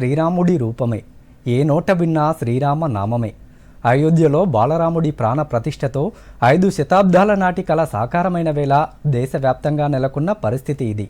శ్రీరాముడి రూపమే. ఏ నోట విన్నా శ్రీరామ నామమే. అయోధ్యలో బాలరాముడి ప్రాణ ప్రతిష్టతో ఐదు శతాబ్దాల నాటి కళ సాకారమైన వేళ దేశవ్యాప్తంగా నెలకొన్న పరిస్థితి ఇది.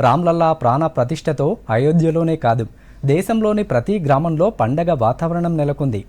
రామ్లల్లా ప్రాణ ప్రతిష్టతో అయోధ్యలోనే కాదు దేశంలోని ప్రతి గ్రామంలో పండగ వాతావరణం నెలకొంది.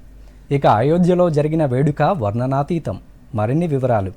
ఇక అయోధ్యలో జరిగిన వేడుక వర్ణనాతీతం. మరిన్ని వివరాలు.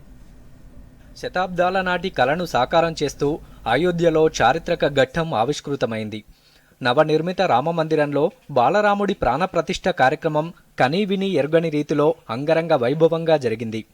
శతాబ్దాల నాటి కళను సాకారం చేస్తూ అయోధ్యలో చారిత్రక ఘట్టం ఆవిష్కృతమైంది. నవనిర్మిత రామమందిరంలో బాలరాముడి ప్రాణప్రతిష్ఠ కార్యక్రమం కనీవిని ఎరుగని రీతిలో అంగరంగ వైభవంగా జరిగింది.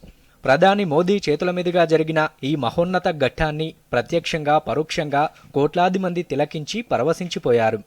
ప్రధాని మోదీ చేతుల మీదుగా జరిగిన ఈ మహోన్నత ఘట్టాన్ని ప్రత్యక్షంగా పరోక్షంగా కోట్లాది మంది తిలకించి పరవశించిపోయారు.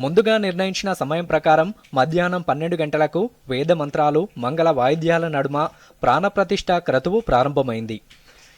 ముందుగా నిర్ణయించిన సమయం ప్రకారం మధ్యాహ్నం పన్నెండు గంటలకు వేద మంత్రాలు మంగళ వాయిద్యాల నడుమ ప్రాణప్రతిష్ఠ క్రతువు ప్రారంభమైంది.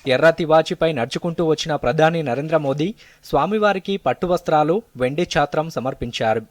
ఎర్ర తివాచిపై నడుచుకుంటూ వచ్చిన ప్రధాని నరేంద్ర మోదీ స్వామివారికి పట్టు వస్త్రాలు వెండి ఛాత్రం సమర్పించారు.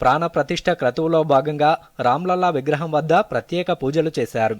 ప్రాణప్రతిష్ఠ క్రతువులో భాగంగా రామ్లల్లా విగ్రహం వద్ద ప్రత్యేక పూజలు చేశారు.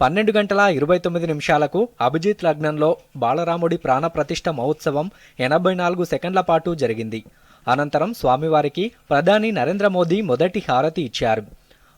పన్నెండు గంటల ఇరవై తొమ్మిది నిమిషాలకు అభిజిత్ లగ్నంలో బాలరాముడి ప్రాణప్రతిష్ఠ మహోత్సవం ఎనభై నాలుగు సెకండ్ల పాటు జరిగింది. అనంతరం స్వామివారికి ప్రధాని నరేంద్ర మోదీ మొదటి హారతి ఇచ్చారు.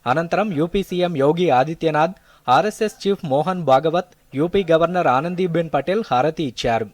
అనంతరం UP CM Yogi Adityanath RSS chief Mohan Bhagwat UP governor Anandiben Patel హారతి ఇచ్చారు.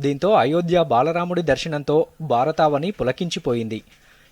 దీంతో అయోధ్య బాలరాముడి దర్శనంతో భారతావని పులకించిపోయింది.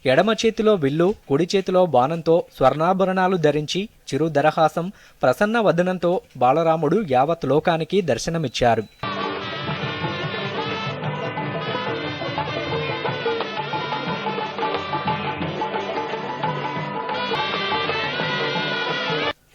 ఎడమ చేతిలో విల్లు కుడి చేతిలో బాణంతో స్వర్ణాభరణాలు ధరించి చిరు దరహాసం ప్రసన్న వదనంతో బాలరాముడు యావత్ లోకానికి దర్శనమిచ్చారు.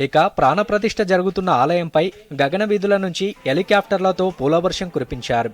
ఇక ప్రాణప్రతిష్ఠ జరుగుతున్న ఆలయంపై గగన వీధుల నుంచి హెలికాప్టర్లతో పూలవర్షం కురిపించారు.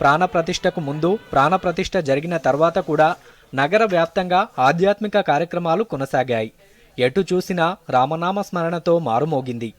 ప్రాణప్రతిష్ఠకు ముందు ప్రాణప్రతిష్ఠ జరిగిన తర్వాత కూడా నగర వ్యాప్తంగా ఆధ్యాత్మిక కార్యక్రమాలు కొనసాగాయి. ఎటు చూసినా రామనామ స్మరణతో మారుమోగింది.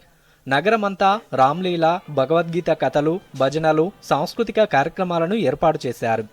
నగరమంతా రామ్లీల భగవద్గీత కథలు భజనలు సాంస్కృతిక కార్యక్రమాలను ఏర్పాటు చేశారు.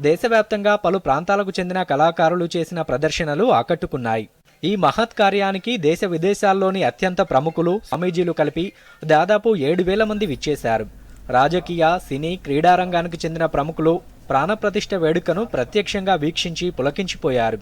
దేశవ్యాప్తంగా పలు ప్రాంతాలకు చెందిన కళాకారులు చేసిన ప్రదర్శనలు ఆకట్టుకున్నాయి. ఈ మహత్ కార్యానికి దేశ విదేశాల్లోని అత్యంత ప్రముఖులు స్వామీజీలు కలిపి దాదాపు ఏడు వేల మంది విచ్చేశారు. రాజకీయ సినీ క్రీడారంగానికి చెందిన ప్రముఖులు ప్రాణప్రతిష్ఠ వేడుకను ప్రత్యక్షంగా వీక్షించి పులకించిపోయారు.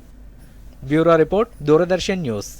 Bureau report Doordarshan news.